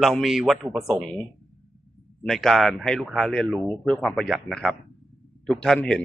เรามีวัตถุประสงค์ในการให้ลูกค้าเรียนรู้เพื่อความประหยัดนะครับ ทุกท่านเห็น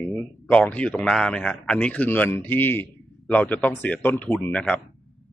กองที่อยู่ตรงหน้าไหมฮะอันนี้คือเงินที่เราจะต้องเสียต้นทุนนะครับ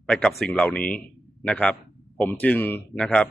ไปกับสิ่งเหล่านี้นะครับ ผมจึงนะครับ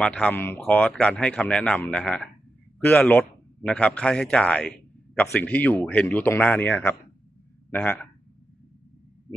มาทำคอร์สการให้คำแนะนำนะฮะเพื่อลดนะครับ ค่าใช้จ่ายกับสิ่งที่อยู่เห็นอยู่ตรงหน้านี้ครับนะฮะ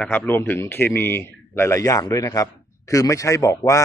นะครับ รวมถึงเคมีหลาย ๆ อย่างด้วยนะครับ คือไม่ใช่บอกว่า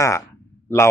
เรา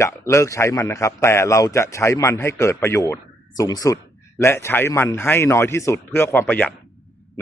จะเลิกใช้มันนะครับ แต่เราจะใช้มันให้เกิดประโยชน์สูงสุด และใช้มันให้น้อยที่สุดเพื่อความประหยัด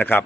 นะครับ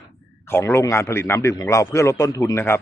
ของโรงงานผลิตน้ำดื่มของเราเพื่อลดต้นทุนนะครับ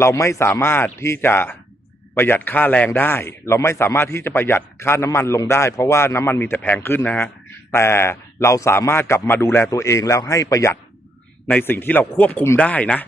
เราไม่สามารถที่จะประหยัดค่าแรงได้ เราไม่สามารถที่จะประหยัดค่าน้ำมันลงได้ เพราะว่าน้ำมันมีแต่แพงขึ้นนะฮะแต่เราสามารถกลับมาดูแลตัวเองแล้วให้ประหยัดในสิ่งที่เราควบคุมได้นะ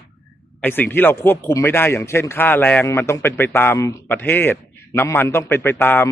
ไอสิ่งที่เราควบคุมไม่ได้อย่างเช่น ค่าแรงมันต้องเป็นไปตามประเทศ น้ำมันต้องเป็นไปตาม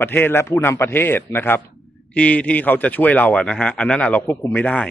ประเทศและผู้นำประเทศนะครับ ที่ที่เขาจะช่วยเราอะนะฮะอันนั้นอะเราควบคุมไม่ได้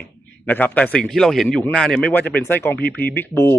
นะครับ แต่สิ่งที่เราเห็นอยู่ข้างหน้าเนี่ยไม่ว่าจะเป็นไส้กรองพีพีบิ๊กบู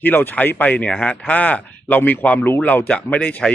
ที่เราใช้ไปเนี่ยฮะถ้าเรามีความรู้เราจะไม่ได้ใช้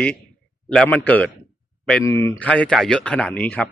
แล้วมันเกิดเป็นค่าใช้จ่ายเยอะขนาดนี้ครับ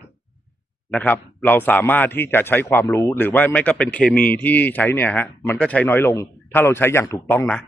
นะครับ เราสามารถที่จะใช้ความรู้หรือว่าไม่ก็เป็นเคมีที่ใช้เนี่ยฮะมันก็ใช้น้อยลง ถ้าเราใช้อย่างถูกต้องนะ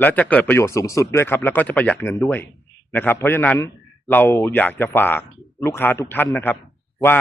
แล้วจะเกิดประโยชน์สูงสุดด้วยครับ แล้วก็จะประหยัดเงินด้วย นะครับ เพราะฉะนั้นเราอยากจะฝากลูกค้าทุกท่านนะครับ ว่า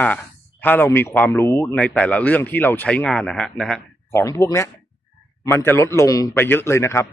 ถ้าเรามีความรู้ในแต่ละเรื่องที่เราใช้งานนะฮะนะฮะของพวกเนี้ยมันจะลดลงไปเยอะเลยนะครับ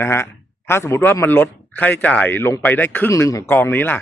นะฮะถ้าสมมติว่ามันลดค่าใช้จ่ายลงไปได้ครึ่งหนึ่งของกองนี้ล่ะ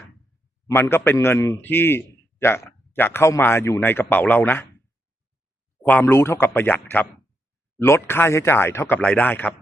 มันก็เป็นเงินที่จะจะเข้ามาอยู่ในกระเป๋าเรานะ ความรู้เท่ากับประหยัดครับ ลดค่าใช้จ่ายเท่ากับรายได้ครับ